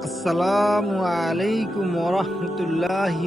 আসসালামু আলাইকুম ওরহমতুল্লাহি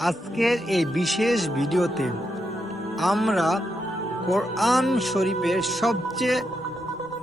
আজকের এই বিশেষ ভিডিওতে আমরা কোরআন শরীফের সবচেয়ে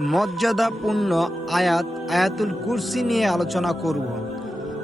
মর্যাদাপূর্ণ আয়াত, আয়াতুল কুরসি নিয়ে আলোচনা করব।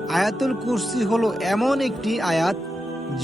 আয়াতুল কুরসি হলো এমন একটি আয়াত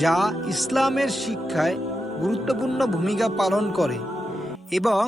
যা ইসলামের শিক্ষায় গুরুত্বপূর্ণ ভূমিকা পালন করে এবং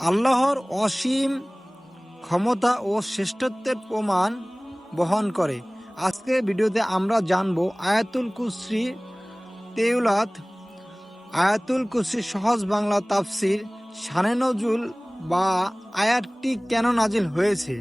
আল্লাহর অসীম ক্ষমতা ও শ্রেষ্ঠত্বের প্রমাণ বহন করে। আজকের ভিডিওতে আমরা জানব আয়াতুল কুসরি তেউলাত আয়াতুল কুসরি সহজ বাংলা তাফসির, সানে নজুল বা আয়াতটি কেন নাজিল হয়েছে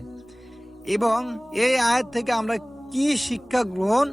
এবং এই আয়াত থেকে আমরা কি শিক্ষা গ্রহণ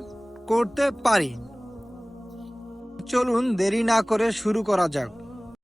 করতে পারি। চলুন দেরি না করে শুরু করা যাক।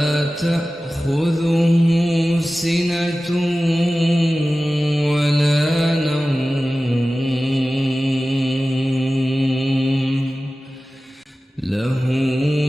لا تأخذه سنة ولا نوم. له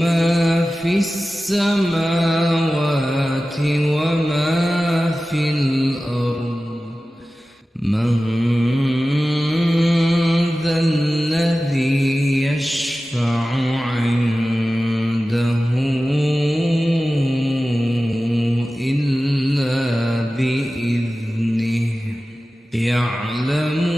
ما في السماوات وما في الأرض. من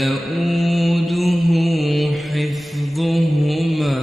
يؤوده حفظهما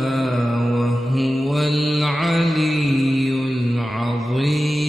وهو العلي العظيم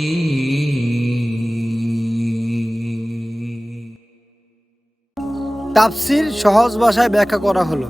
তাফসির সহজ ভাষায় ব্যাখ্যা করা হলো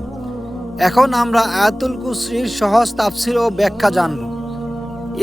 এখন আমরা আয়াতুল কুসরির সহজ তাফসির ও ব্যাখ্যা জানব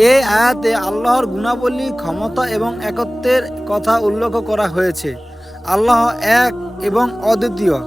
এই আয়াতে আল্লাহর গুণাবলী ক্ষমতা এবং একত্বের কথা উল্লেখ করা হয়েছে আল্লাহ এক এবং অদ্বিতীয়।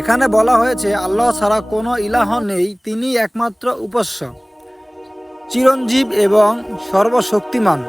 এখানে বলা হয়েছে, আল্লাহ ছাড়া কোনো ইলাহ নেই তিনি একমাত্র উপস্য, চিরঞ্জীব এবং সর্বশক্তিমান।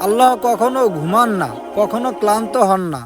আল্লাহ কখনো ঘুমান না, কখনো ক্লান্ত হন না।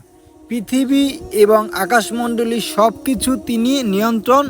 পৃথিবী এবং আকাশমণ্ডলী সব কিছু তিনি নিয়ন্ত্রণ।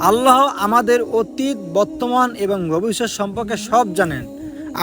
আল্লাহ আমাদের অতীত, বর্তমান এবং ভবিষ্যৎ সম্পর্কে সব জানেন।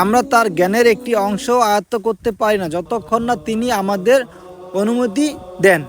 আমরা তার জ্ঞানের একটি অংশ আয়ত্ত করতে পারি না, যতক্ষণ না তিনি আমাদের অনুমতি দেন।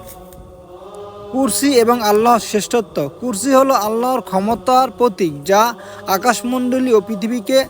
কুরসি এবং আল্লাহর শ্রেষ্ঠত্ব। কুরসি হলো আল্লাহর ক্ষমতার প্রতীক যা আকাশমণ্ডলী ও পৃথিবীকে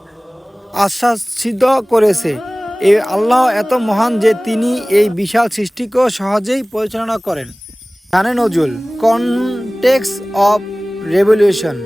আশ্বাসিত করেছে। এই আল্লাহ এত মহান যে তিনি এই বিশাল সৃষ্টিকেও সহজেই পরিচালনা করেন। শানে নজুল। Context of revolution.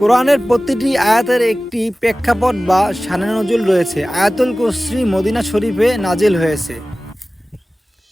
কোরআনের প্রতিটি আয়াতের একটি প্রেক্ষাপট বা শানে নজুল রয়েছে। আয়াতুল কুসরি মদিনা শরীফে নাজিল হয়েছে।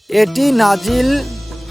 এটি নাজিল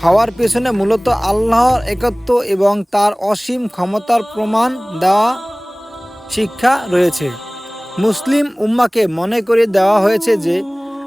হওয়ার পেছনে মূলত আল্লাহর একত্ব এবং তার অসীম ক্ষমতার প্রমাণ দেওয়া শিক্ষা রয়েছে। মুসলিম উম্মাকে মনে করে দেওয়া হয়েছে যে,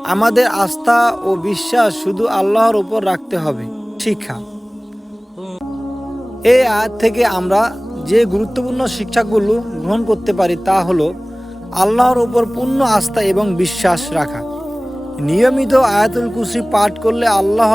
আমাদের আস্থা ও বিশ্বাস শুধু আল্লাহর উপর রাখতে হবে, শিক্ষা। এই আয়াত থেকে আমরা যে গুরুত্বপূর্ণ শিক্ষাগুলো গ্রহণ করতে পারি তা হলো, আল্লাহর উপর পূর্ণ আস্থা এবং বিশ্বাস রাখা। নিয়মিত আয়াতুল কুসি পাঠ করলে আল্লাহ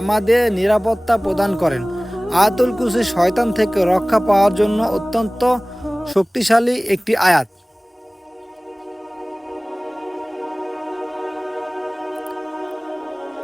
আমাদের নিরাপত্তা প্রদান করেন। আয়াতুল কুসি শয়তান থেকে রক্ষা পাওয়ার জন্য অত্যন্ত শক্তিশালী একটি আয়াত।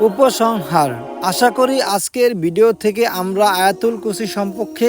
উপসংহার। আশা করি আজকের ভিডিও থেকে আমরা আয়াতুল কুসি সম্পর্কে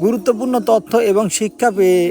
গুরুত্বপূর্ণ তথ্য এবং শিক্ষা পেয়েছি।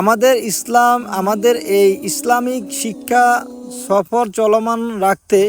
আমাদের ইসলাম, আমাদের এই ইসলামিক শিক্ষা সফর চলমান রাখতে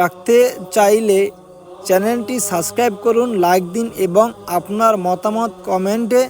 রাখতে চাইলে চ্যানেলটি সাবস্ক্রাইব করুন, লাইক দিন এবং আপনার মতামত কমেন্টে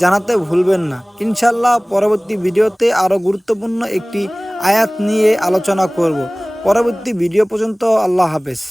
জানাতে ভুলবেন না। ইনশাল্লাহ পরবর্তী ভিডিওতে আরও গুরুত্বপূর্ণ একটি আয়াত নিয়ে আলোচনা করব। পরবর্তী ভিডিও পর্যন্ত আল্লাহ হাফেজ।